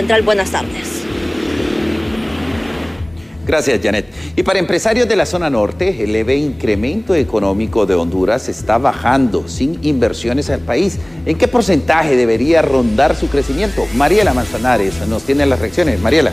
Central, buenas tardes. Gracias, Janet. Y para empresarios de la zona norte, el leve incremento económico de Honduras está bajando sin inversiones al país. ¿En qué porcentaje debería rondar su crecimiento? Mariela Manzanares nos tiene las reacciones. Mariela.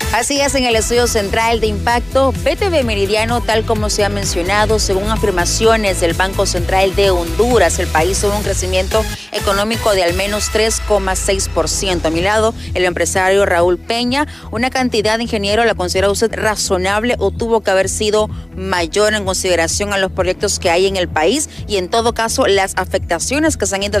Así es, en el estudio central de impacto, BTV Meridiano, tal como se ha mencionado, según afirmaciones del Banco Central de Honduras, el país tuvo un crecimiento económico de al menos 3,6%. A mi lado, el empresario Raúl Peña, una cantidad de ingeniero, ¿la considera usted razonable o tuvo que haber sido mayor en consideración a los proyectos que hay en el país y en todo caso las afectaciones que se han ido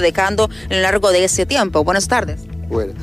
dejando a lo largo de ese tiempo? Buenas tardes. Bueno.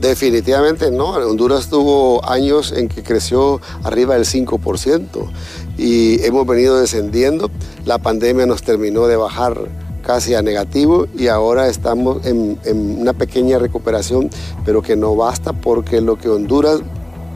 Definitivamente no. Honduras tuvo años en que creció arriba del 5% y hemos venido descendiendo. La pandemia nos terminó de bajar casi a negativo y ahora estamos en, una pequeña recuperación, pero que no basta porque lo que Honduras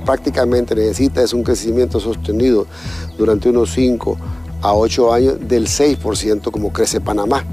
prácticamente necesita es un crecimiento sostenido durante unos 5 a 8 años del 6% como crece Panamá.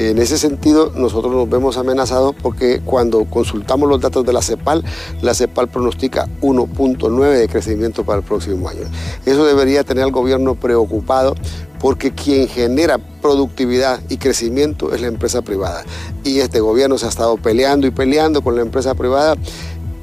En ese sentido, nosotros nos vemos amenazados porque cuando consultamos los datos de la CEPAL, la CEPAL pronostica 1.9 de crecimiento para el próximo año. Eso debería tener al gobierno preocupado porque quien genera productividad y crecimiento es la empresa privada. Y este gobierno se ha estado peleando y peleando con la empresa privada,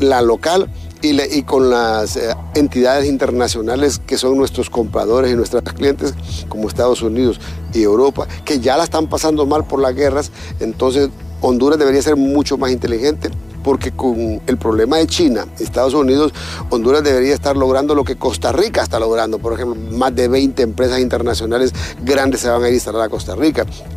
la local y, con las eh, entidades internacionales que son nuestros compradores y nuestros clientes, como Estados Unidos y Europa, que ya la están pasando mal por las guerras, entonces Honduras debería ser mucho más inteligente porque con el problema de China, Estados Unidos, Honduras debería estar logrando lo que Costa Rica está logrando. Por ejemplo, más de 20 empresas internacionales grandes se van a instalar a Costa Rica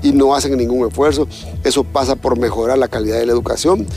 y no hacen ningún esfuerzo. Eso pasa por mejorar la calidad de la educación,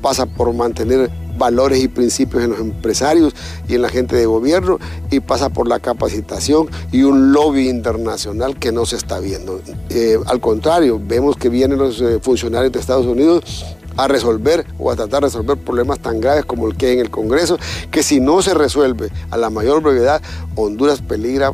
pasa por mantener valores y principios en los empresarios y en la gente de gobierno y pasa por la capacitación y un lobby internacional que no se está viendo. Eh, al contrario, vemos que vienen los eh, funcionarios de Estados Unidos a resolver o a tratar de resolver problemas tan graves como el que hay en el Congreso, que si no se resuelve a la mayor brevedad, Honduras peligra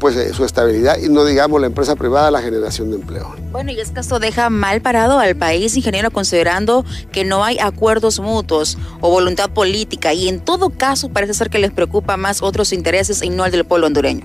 pues eh, su estabilidad y no digamos la empresa privada la generación de empleo. Bueno, y es que esto deja mal parado al país, ingeniero, considerando que no hay acuerdos mutuos o voluntad política y en todo caso parece ser que les preocupa más otros intereses y no el del pueblo hondureño.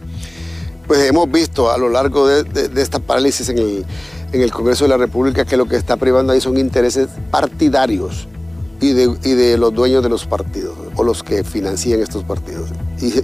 Pues hemos visto a lo largo de, esta parálisis en el, en el Congreso de la República que lo que está privando ahí son intereses partidarios y de, los dueños de los partidos o los que financian estos partidos.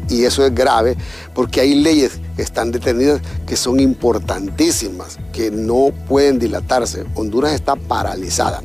Y, eso es grave porque hay leyes están detenidas que son importantísimas, que no pueden dilatarse. Honduras está paralizada.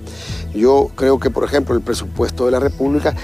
Yo creo que, por ejemplo, el presupuesto de la República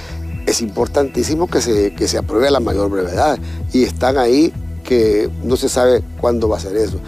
es importantísimo que se, que se apruebe a la mayor brevedad y están ahí que no se sabe cuándo va a ser eso.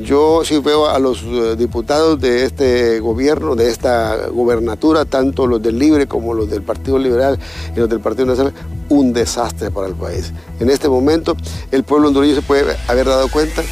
Yo sí veo a los eh, diputados de este gobierno, de esta gobernatura, tanto los del Libre como los del Partido Liberal y los del Partido Nacional, un desastre para el país. En este momento el pueblo hondureño se puede haber dado cuenta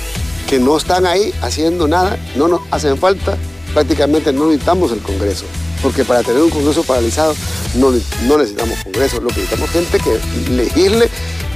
que no están ahí haciendo nada, no nos hacen falta, prácticamente no necesitamos el Congreso, porque para tener un Congreso paralizado no, no necesitamos Congreso, lo que necesitamos gente que legisle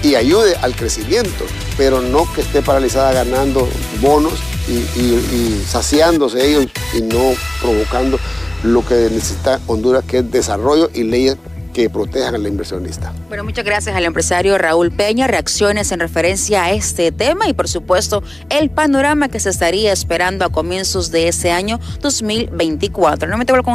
y ayude al crecimiento, pero no que esté paralizada ganando bonos y, saciándose ellos y no provocando lo que necesita Honduras, que es desarrollo y leyes que protejan al inversionista. Bueno, muchas gracias al empresario Raúl Peña. Reacciones en referencia a este tema y, por supuesto, el panorama que se estaría esperando a comienzos de ese año 2024. No me tengo con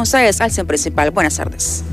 ustedes al principal. Buenas tardes.